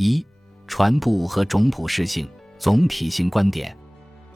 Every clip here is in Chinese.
一、传播和种普适性、总体性观点。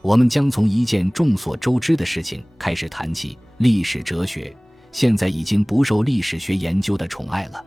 我们将从一件众所周知的事情开始谈起：历史哲学现在已经不受历史学研究的宠爱了，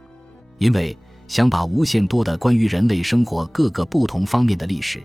因为想把无限多的关于人类生活各个不同方面的历史，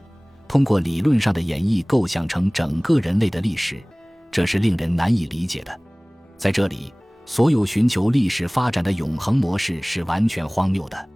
通过理论上的演绎构想成整个人类的历史，这是令人难以理解的。在这里，所有寻求历史发展的永恒模式是完全荒谬的。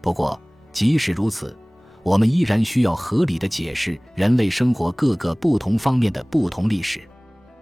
不过，即使如此，我们依然需要合理的解释人类生活各个不同方面的不同历史。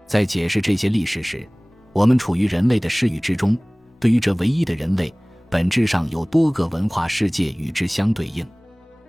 在解释这些历史时，我们处于人类的视域之中。对于这唯一的人类，本质上有多个文化世界与之相对应。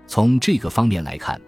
从这个方面来看。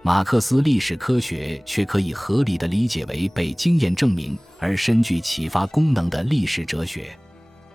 马克思历史科学却可以合理的理解为被经验证明而深具启发功能的历史哲学。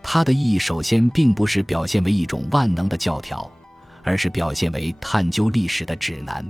它的意义首先并不是表现为一种万能的教条，而是表现为探究历史的指南。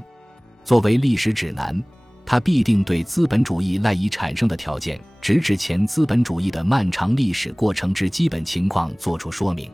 作为历史指南，它必定对资本主义赖以产生的条件，直至前资本主义的漫长历史过程之基本情况作出说明。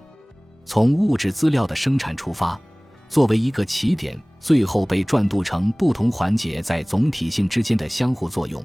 从物质资料的生产出发。作为一个起点，最后被转渡成不同环节在总体性之间的相互作用，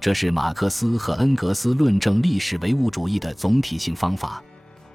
这是马克思和恩格斯论证历史唯物主义的总体性方法。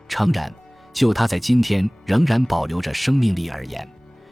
诚然，就它在今天仍然保留着生命力而言，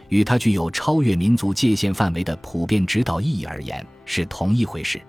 与它具有超越民族界限范围的普遍指导意义而言，是同一回事。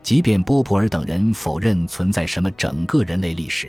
即便波普尔等人否认存在什么整个人类历史。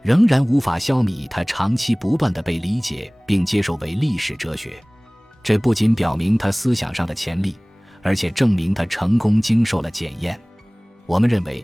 仍然无法消弭他长期不断的被理解并接受为历史哲学，这不仅表明他思想上的潜力，而且证明他成功经受了检验。我们认为，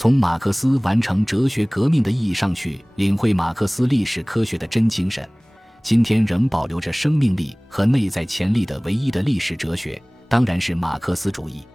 从马克思完成哲学革命的意义上去领会马克思历史科学的真精神，今天仍保留着生命力和内在潜力的唯一的历史哲学，当然是马克思主义。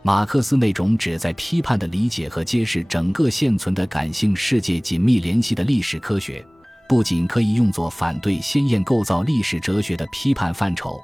马克思那种旨在批判的理解和揭示整个现存的感性世界紧密联系的历史科学，不仅可以用作反对鲜艳构造历史哲学的批判范畴，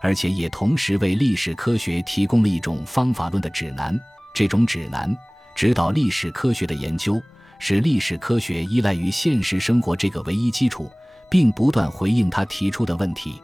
而且也同时为历史科学提供了一种方法论的指南。这种指南指导历史科学的研究，使历史科学依赖于现实生活这个唯一基础，并不断回应他提出的问题。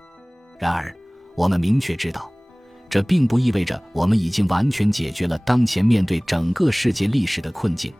然而，我们明确知道。这并不意味着我们已经完全解决了当前面对整个世界历史的困境，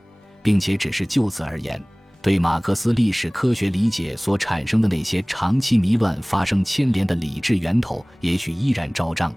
并且只是就此而言，对马克思历史科学理解所产生的那些长期迷乱发生牵连的理智源头，也许依然昭彰。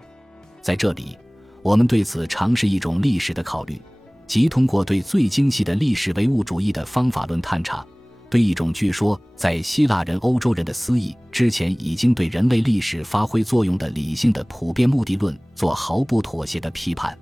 在这里，我们对此尝试一种历史的考虑，即通过对最精细的历史唯物主义的方法论探查。对一种据说在希腊人、欧洲人的思议之前已经对人类历史发挥作用的理性的普遍目的论做毫不妥协的批判，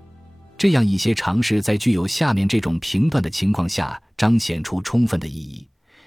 这样一些尝试在具有下面这种评断的情况下彰显出充分的意义，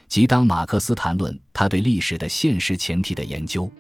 即当马克思谈论他对历史的现实前提的研究，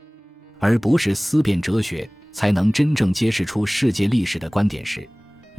而不是思辨哲学才能真正揭示出世界历史的观点时，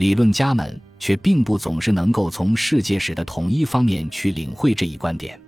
理论家们却并不总是能够从世界史的统一方面去领会这一观点。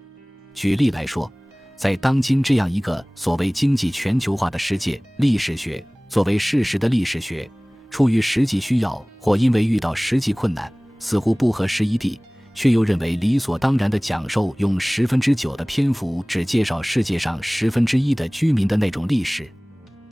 举例来说，在当今这样一个所谓经济全球化的世界，历史学作为事实的历史学，出于实际需要或因为遇到实际困难，似乎不合时宜地，却又认为理所当然的讲授用十分之九的篇幅只介绍世界上十分之一的居民的那种历史。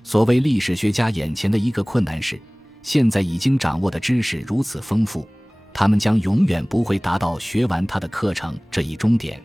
所谓历史学家眼前的一个困难是，现在已经掌握的知识如此丰富，他们将永远不会达到学完他的课程这一终点。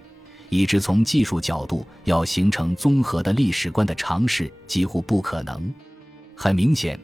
以致从技术角度要形成综合的历史观的尝试几乎不可能。很明显，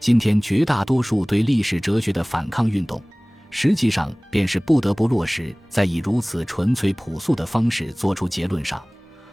今天绝大多数对历史哲学的反抗运动，实际上便是不得不落实在以如此纯粹朴素的方式做出结论上，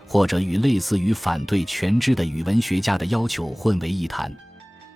或者与类似于反对全知的语文学家的要求混为一谈。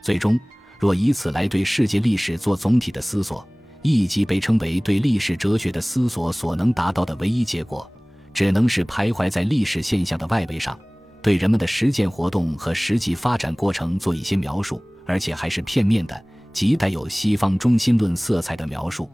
最终，若以此来对世界历史做总体的思索，亦即被称为对历史哲学的思索所能达到的唯一结果。只能是徘徊在历史现象的外围上，对人们的实践活动和实际发展过程做一些描述，而且还是片面的，极带有西方中心论色彩的描述。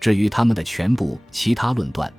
至于他们的全部其他论断，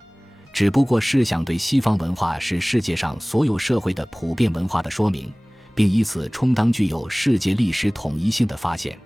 只不过是想对西方文化是世界上所有社会的普遍文化的说明，并以此充当具有世界历史统一性的发现。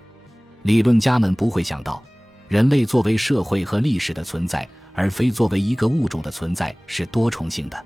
理论家们不会想到，人类作为社会和历史的存在。而非作为一个物种的存在是多重性的，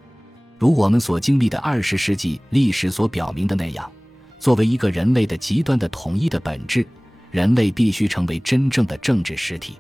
如我们所经历的二十世纪历史所表明的那样，作为一个人类的极端的统一的本质，人类必须成为真正的政治实体。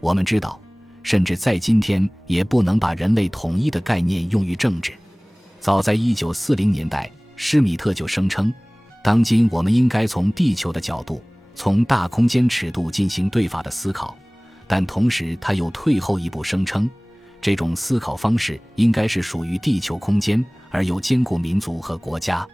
我们知道，甚至在今天，也不能把人类统一的概念用于政治。早在一九四零年代，施米特就声称，当今我们应该从地球的角度，从大空间尺度进行对法的思考。但同时，他又退后一步，声称，这种思考方式应该是属于地球空间，而又兼顾民族和国家。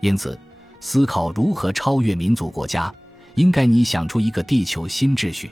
因此，思考如何超越民族国家，应该你想出一个地球新秩序。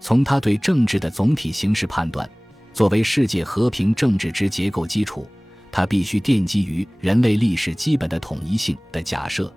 从他对政治的总体形势判断，作为世界和平政治之结构基础，它必须奠基于人类历史基本的统一性的假设，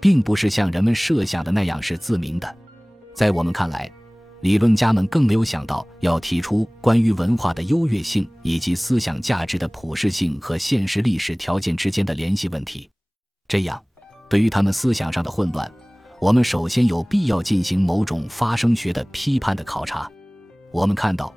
并不是像人们设想的那样是自明的。在我们看来。理论家们更没有想到要提出关于文化的优越性以及思想价值的普适性和现实历史条件之间的联系问题。这样，对于他们思想上的混乱，我们首先有必要进行某种发生学的批判的考察。我们看到，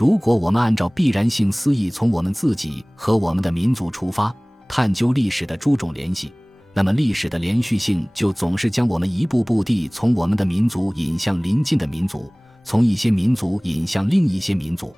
如果我们按照必然性思义，从我们自己和我们的民族出发，探究历史的诸种联系。那么，历史的连续性就总是将我们一步步地从我们的民族引向邻近的民族，从一些民族引向另一些民族，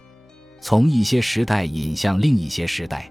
从一些时代引向另一些时代。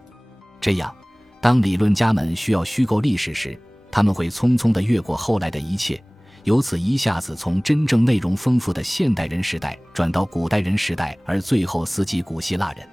这样，当理论家们需要虚构历史时，他们会匆匆地越过后来的一切，由此一下子从真正内容丰富的现代人时代转到古代人时代，而最后思及古希腊人。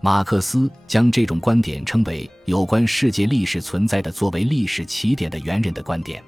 马克思将这种观点称为有关世界历史存在的作为历史起点的猿人的观点。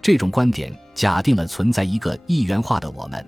这种观点假定了存在一个一元化的我们，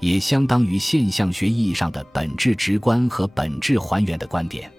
也相当于现象学意义上的本质直观和本质还原的观点。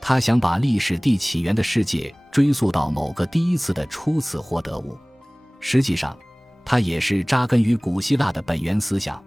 他想把历史地起源的世界追溯到某个第一次的初次获得物。实际上，它也是扎根于古希腊的本源思想。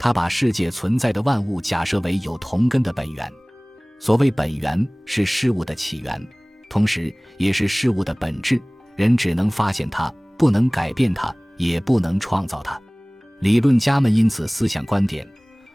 他把世界存在的万物假设为有同根的本源。所谓本源是事物的起源，同时也是事物的本质。人只能发现它，不能改变它，也不能创造它。理论家们因此思想观点，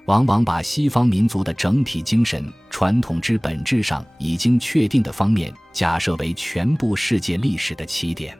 往往把西方民族的整体精神传统之本质上已经确定的方面，假设为全部世界历史的起点。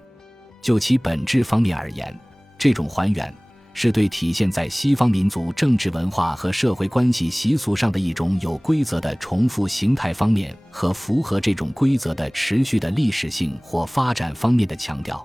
就其本质方面而言，这种还原。是对体现在西方民族政治文化和社会关系习俗上的一种有规则的重复形态方面和符合这种规则的持续的历史性或发展方面的强调，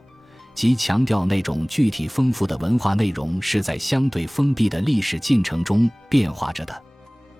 即强调那种具体丰富的文化内容是在相对封闭的历史进程中变化着的。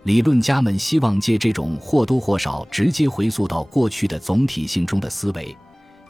理论家们希望借这种或多或少直接回溯到过去的总体性中的思维，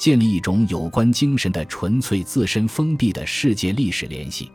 建立一种有关精神的纯粹自身封闭的世界历史联系。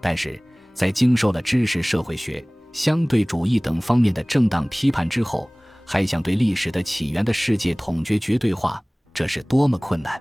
但是在经受了知识社会学、相对主义等方面的正当批判之后，还想对历史的起源的世界统决绝对化，这是多么困难！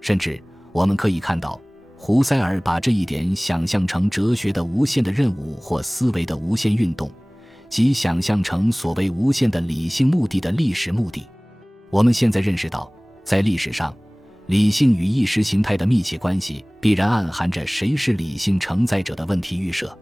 甚至我们可以看到，胡塞尔把这一点想象成哲学的无限的任务或思维的无限运动，即想象成所谓无限的理性目的的历史目的。我们现在认识到，在历史上。理性与意识形态的密切关系，必然暗含着谁是理性承载者的问题预设。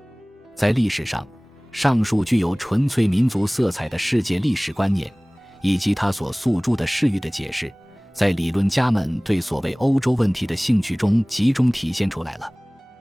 在历史上，上述具有纯粹民族色彩的世界历史观念，以及他所诉诸的视域的解释，在理论家们对所谓欧洲问题的兴趣中集中体现出来了。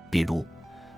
比如，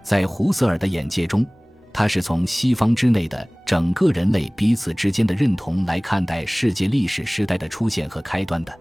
在胡塞尔的眼界中，他是从西方之内的整个人类彼此之间的认同来看待世界历史时代的出现和开端的。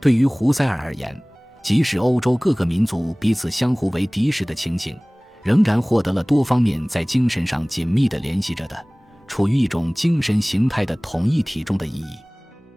对于胡塞尔而言，即使欧洲各个民族彼此相互为敌时的情形，仍然获得了多方面在精神上紧密的联系着的，处于一种精神形态的统一体中的意义。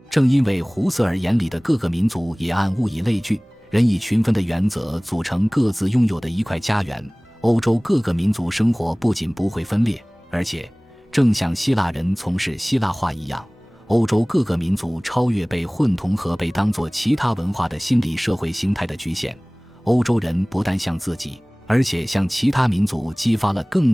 正因为胡塞尔眼里的各个民族也按物以类聚、人以群分的原则组成各自拥有的一块家园，欧洲各个民族生活不仅不会分裂，而且正像希腊人从事希腊化一样。欧洲各个民族超越被混同和被当作其他文化的心理社会形态的局限，欧洲人不但向自己，而且向其他民族激发了更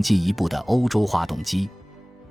进一步的欧洲化动机。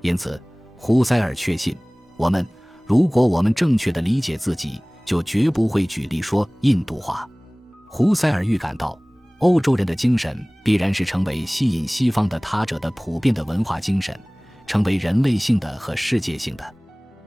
因此，胡塞尔确信，我们如果我们正确的理解自己，就绝不会举例说印度话。胡塞尔预感到，欧洲人的精神必然是成为吸引西方的他者的普遍的文化精神，成为人类性的和世界性的。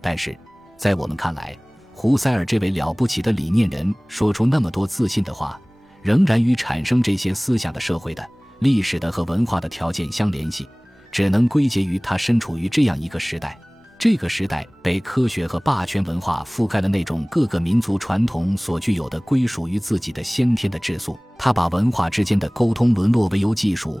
但是，在我们看来，胡塞尔这位了不起的理念人说出那么多自信的话，仍然与产生这些思想的社会的、历史的和文化的条件相联系，只能归结于他身处于这样一个时代。这个时代被科学和霸权文化覆盖了，那种各个民族传统所具有的归属于自己的先天的质素。他把文化之间的沟通沦落为由技术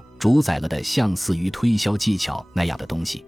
主宰了的，像似于推销技巧那样的东西。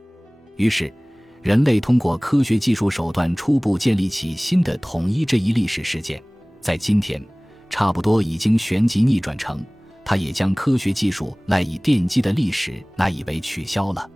于是，人类通过科学技术手段初步建立起新的统一这一历史事件，在今天，差不多已经旋即逆转成，它也将科学技术赖以奠基的历史那以为取消了。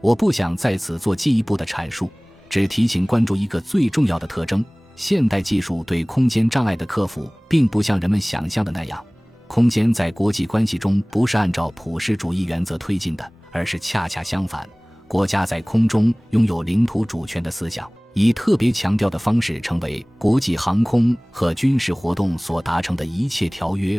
我不想在此做进一步的阐述，只提醒关注一个最重要的特征：现代技术对空间障碍的克服，并不像人们想象的那样，空间在国际关系中不是按照普世主义原则推进的，而是恰恰相反，国家在空中拥有领土主权的思想，以特别强调的方式成为国际航空和军事活动所达成的一切条约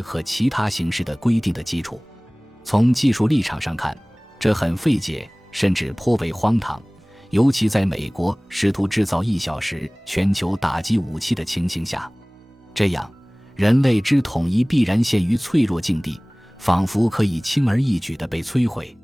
和其他形式的规定的基础。从技术立场上看，这很费解。甚至颇为荒唐，尤其在美国试图制造一小时全球打击武器的情形下，这样人类之统一必然陷于脆弱境地，仿佛可以轻而易举地被摧毁。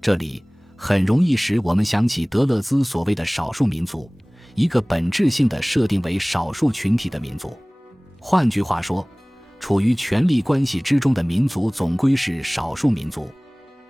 这里很容易使我们想起德勒兹所谓的少数民族，一个本质性的设定为少数群体的民族。换句话说，处于权力关系之中的民族总归是少数民族。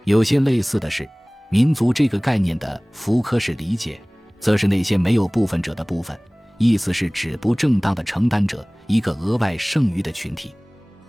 有些类似的是。民族这个概念的福柯式理解，则是那些没有部分者的部分，意思是指不正当的承担者，一个额外剩余的群体。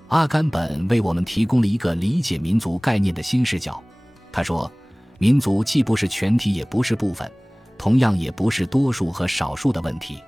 阿甘本为我们提供了一个理解民族概念的新视角。他说，民族既不是全体，也不是部分，同样也不是多数和少数的问题。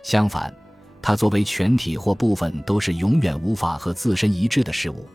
相反，它作为全体或部分，都是永远无法和自身一致的事物。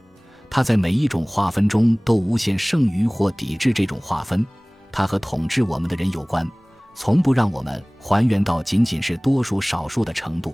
它在每一种划分中都无限剩余或抵制这种划分，它和统治我们的人有关，从不让我们还原到仅仅是多数少数的程度。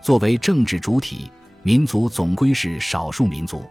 作为政治主体，民族总归是少数民族。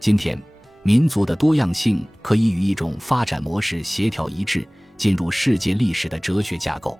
今天，民族的多样性可以与一种发展模式协调一致，进入世界历史的哲学架构。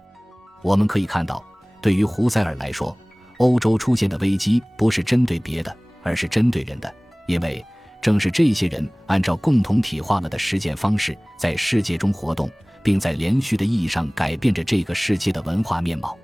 我们可以看到，对于胡塞尔来说，欧洲出现的危机不是针对别的，而是针对人的，因为。正是这些人按照共同体化了的实践方式，在世界中活动，并在连续的意义上改变着这个世界的文化面貌。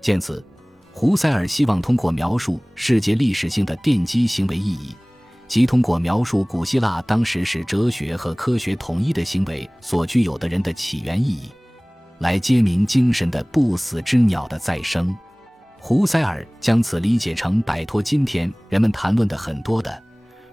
见此，胡塞尔希望通过描述世界历史性的奠基行为意义，即通过描述古希腊当时使哲学和科学统一的行为所具有的人的起源意义，来揭明精神的不死之鸟的再生。胡塞尔将此理解成摆脱今天人们谈论的很多的。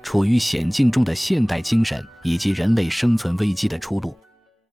处于险境中的现代精神以及人类生存危机的出路。